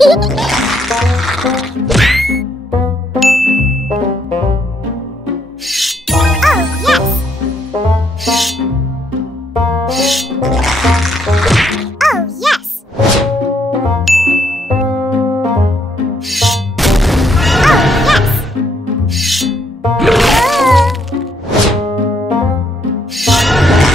oh, yes!